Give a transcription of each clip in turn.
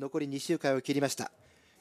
残り2周回を切りました。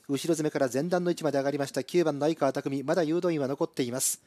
後ろ詰めから前段の位置まで上がりました。9番の相川匠まだ誘導員は残っています。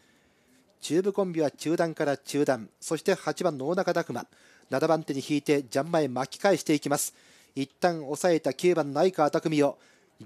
中部コンビは中段から中段。そして8番の大中拓磨7番手に引いてジャン前巻き返していきます。一旦抑えた9番の相川匠を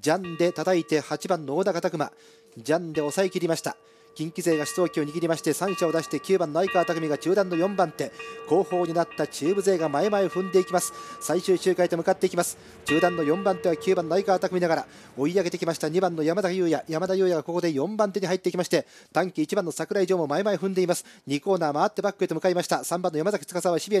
ジャンで叩いて8番の大中拓磨ジャンで抑えきりました。近畿勢が主導権を握りまして3者を出して9番の相川匠が中段の4番手。後方になった中部勢が前々を踏んでいきます。最終周回と向かっていきます。中段の4番手は9番の相川匠ながら追い上げてきました2番の山田裕也。山田裕也がここで4番手に入ってきまして短期1番の櫻井城も前々踏んでいます。2コーナー回ってバックへと向かいました。3番の山崎司はシビア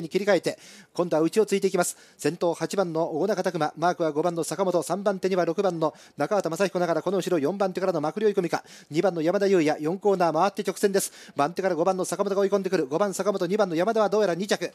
に切り替えて今度は内をついていきます。先頭8番の大中拓磨マークは5番の坂本。3番手には6番の中畑正彦ながらこの後ろ4番手からの幕僚追い込みか。2番の山田裕也。4コーナー回って直線戦です。番手から5番の坂本が追い込んでくる。5番坂本2番の山田はどうやら2着。と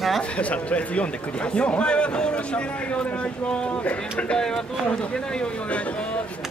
りあえず読んでクリア。4回は道路に出ないようお願いします。現在は道路に出ないようにお願いします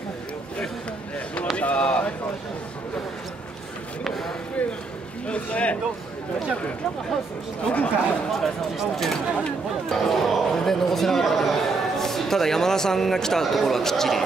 全然残せなかったただ山田さんが来たところはきっちり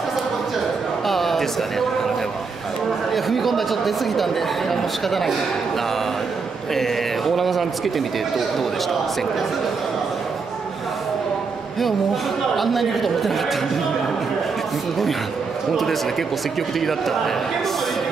ですかね、あの辺は。いや踏み込んだちょっと出過ぎたんで、あもう仕方ないあえー、大長さんつけてみてどどうでした？先行いやもうあんなにいくと思ってなかったんで、すごいな。本当ですね、結構積極的だったんで、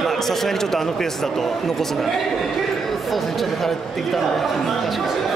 まあさすがにちょっとあのペースだと残すな。そうですね、ちょっと垂れてきたので、難しかった。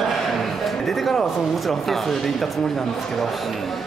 出てからはそのもちろんペースでいったつもりなんですけど、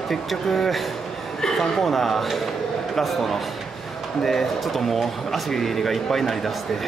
結局3コーナーラストのでちょっともう足がいっぱいになりだしてもう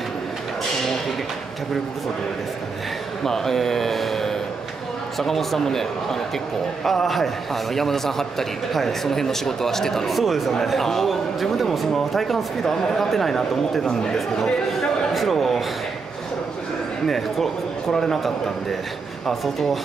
脚力不足ですかね。まあえー、坂本さんもねあの結構あ、はい、あの山田さん張ったり、はい、その辺の仕事はしてたの？そうですよね。もう自分でもその体感スピードあんまかかってないなと思ってたんですけどむしろねこ来られなかったんであ相当ちょ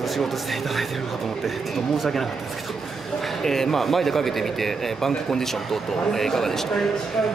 っと仕事していただいてるかと思ってちょっと申し訳なかったですけど。えーまあ、前でかけてみて、えー、バンクコンディション等々、えー、いかがでした？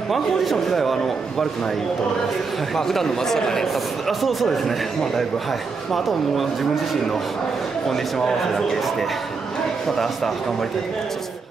バンクコンディション自体はあの悪くないと思います、はい、まあ普段の松坂ね、多分。あそうそうですね、まあ、だいぶ、はい。まあ、あとはもう自分自身のコンディション合わせだけして、また明日頑張りたいと思います。